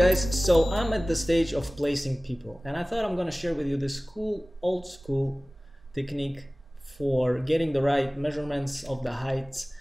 Guys, so I'm at the stage of placing people and I thought I'm gonna share with you this cool old school technique for getting the right measurements of the heights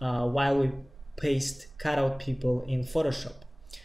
uh, while we paste cutout people in Photoshop.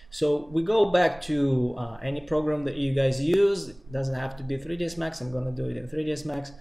So we go back to uh, any program that you guys use, it doesn't have to be 3ds Max, I'm gonna do it in 3ds Max,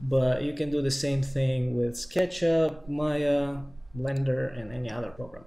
but you can do the same thing with SketchUp, Maya, Blender and any other program.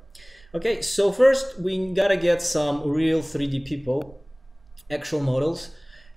Okay, so first we gotta get some real 3D people, actual models,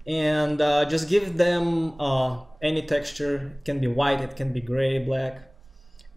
and uh, just give them uh, any texture. It can be white, it can be gray, black.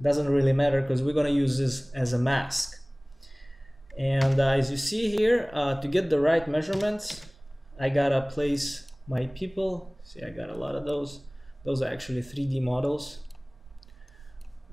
Doesn't really matter because we're gonna use this as a mask. And uh, as you see here, uh, to get the right measurements, I gotta place my people. See, I got a lot of those. Those are actually 3D models.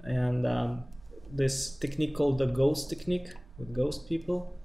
And um, this technique called the ghost technique with ghost people.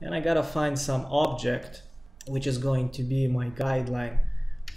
And I gotta find some object which is going to be my guideline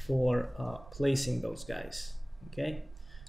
for uh, placing those guys okay?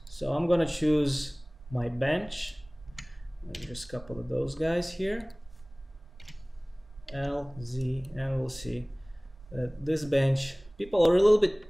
So I'm gonna choose my bench. Just a couple of those guys here. L Z and we'll see. That this bench people are a little bit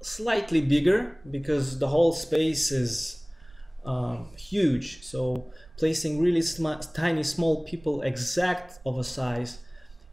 slightly bigger because the whole space is um, huge. So placing really sm tiny, small people exact of a size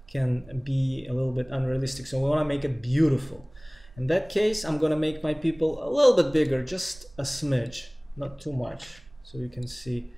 can be a little bit unrealistic. So we want to make it beautiful. In that case, I'm going to make my people a little bit bigger, just a smidge, not too much. So you can see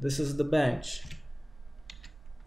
this is the bench.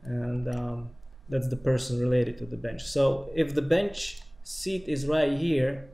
And um, that's the person related to the bench. So if the bench seat is right here,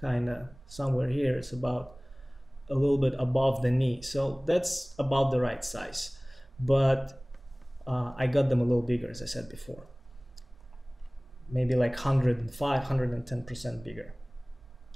kind of somewhere here, it's about a little bit above the knee. So that's about the right size. But uh, I got them a little bigger, as I said before. Maybe like 105, 110% bigger.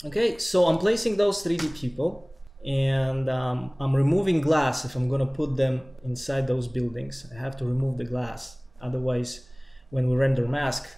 Okay, so I'm placing those 3D people and um, I'm removing glass if I'm gonna put them inside those buildings. I have to remove the glass. Otherwise, when we render mask,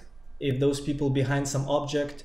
if those people behind some object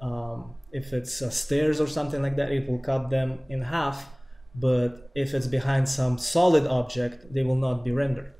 um, if it's uh, stairs or something like that, it will cut them in half. But if it's behind some solid object, they will not be rendered.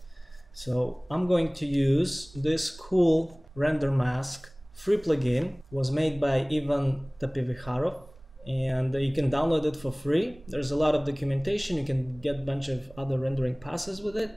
So I'm going to use this cool render mask free plugin was made by Ivan Tepavicharov and you can download it for free. There's a lot of documentation. You can get a bunch of other rendering passes with it,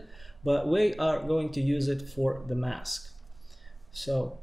but we are going to use it for the mask. So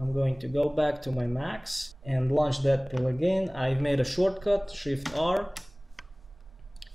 I'm going to go back to my Max and launch that plugin. I've made a shortcut, Shift R.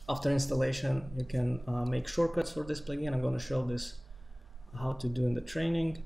After installation, you can uh, make shortcuts for this plugin. I'm going to show this how to do in the training.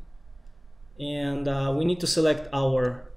And uh, we need to select our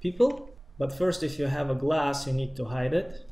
people. But first, if you have a glass, you need to hide it.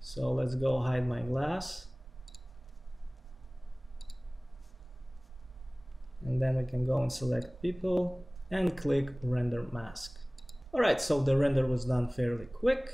So let's go hide my glass. And then we can go and select people and click render mask. Alright, so the render was done fairly quick.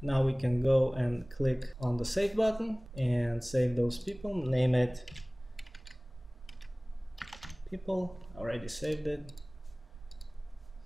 Now we can go and click on the save button and save those people, name it people, already saved it.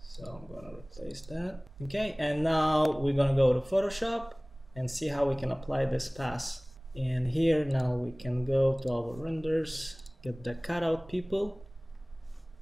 So I'm gonna replace that. Okay, and now we're gonna go to Photoshop and see how we can apply this pass. And here now we can go to our renders, get the cutout people,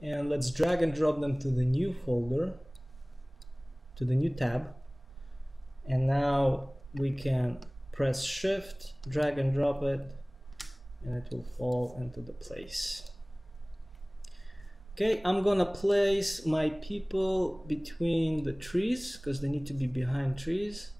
and let's drag and drop them to the new folder to the new tab. And now we can press shift drag and drop it and it will fall into the place. Okay I'm gonna place my people between the trees because they need to be behind trees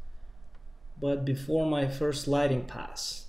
but before my first lighting pass.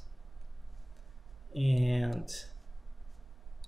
And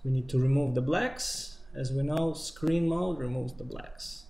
we need to remove the blacks as we know, screen mode removes the blacks.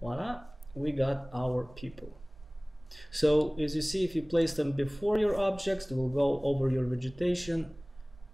Voila, we got our people. So as you see, if you place them before your objects, they will go over your vegetation.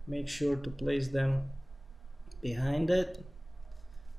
Make sure to place them behind it.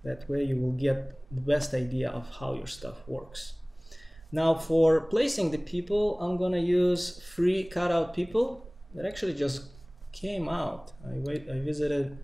That way you will get the best idea of how your stuff works. Now for placing the people, I'm gonna use free cutout people that actually just came out. I, wait, I visited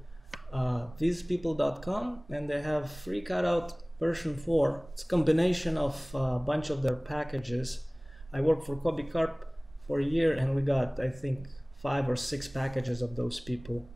uh, viz-people.com and they have free cutout version 4. It's a combination of a bunch of their packages. I worked for Kobe Carp for a year and we got I think five or six packages of those people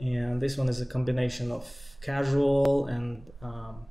and this one is a combination of casual and um,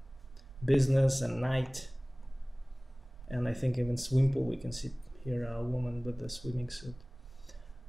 business and night and I think even swim pool we can see here a woman with a swimming suit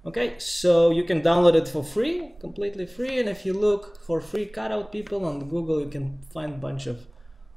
okay so you can download it for free completely free. And if you look for free cutout people on Google you can find a bunch of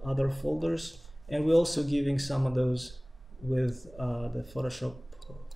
other folders. And we're also giving some of those with uh, the Photoshop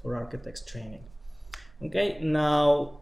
for Architects training. Okay now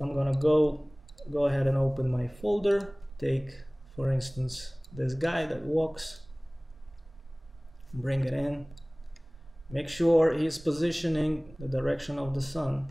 I'm gonna go go ahead and open my folder. Take for instance this guy that walks. Bring it in. Make sure he's positioning the direction of the sun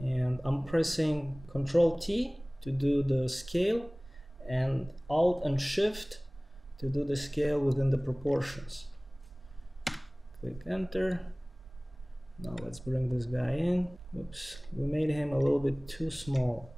and I'm pressing Control T to do the scale and Alt and Shift to do the scale within the proportions. Click enter. Now let's bring this guy in. Oops we made him a little bit too small.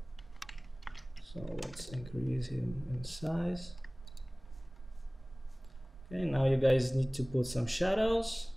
So let's increase him in size. Okay now you guys need to put some shadows.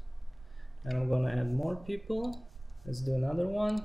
And I'm gonna add more people. Let's do another one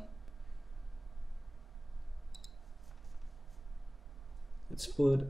let's put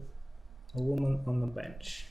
a woman on the bench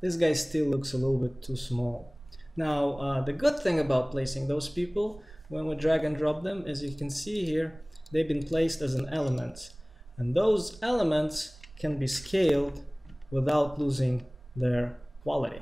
this guy still looks a little bit too small now, uh, the good thing about placing those people, when we drag and drop them, as you can see here, they've been placed as an element. And those elements can be scaled without losing their quality.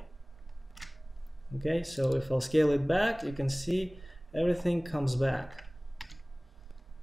Okay, so if I'll scale it back, you can see everything comes back.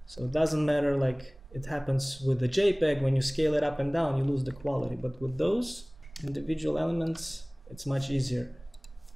So it doesn't matter like it happens with the JPEG, when you scale it up and down, you lose the quality. But with those individual elements, it's much easier.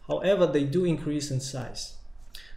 However, they do increase in size.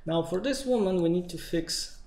Now for this woman, we need to fix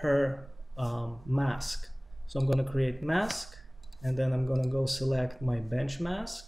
her um, mask. So I'm going to create mask and then I'm going to go select my bench mask,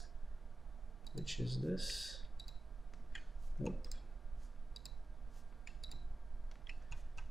which is this.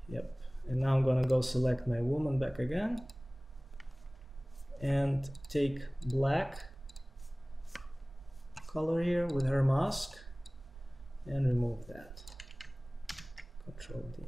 Yep. And now I'm going to go select my woman back again and take black color here with her mask and remove that. Control D.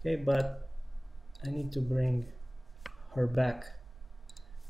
Okay but I need to bring her back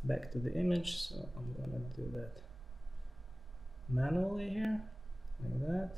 back to the image so I'm gonna do that manually here like that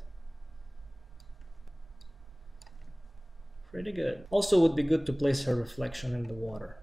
pretty good also would be good to place her reflection in the water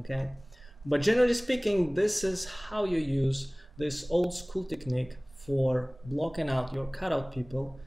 okay but generally speaking this is how you use this old school technique for blocking out your cutout people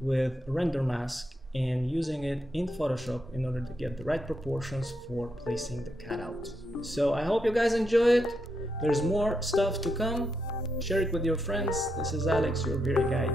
with render mask and using it in Photoshop in order to get the right proportions for placing the cutout. So I hope you guys enjoy it. There's more stuff to come. Share it with your friends. This is Alex, your V-Ray guide.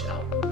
Ciao.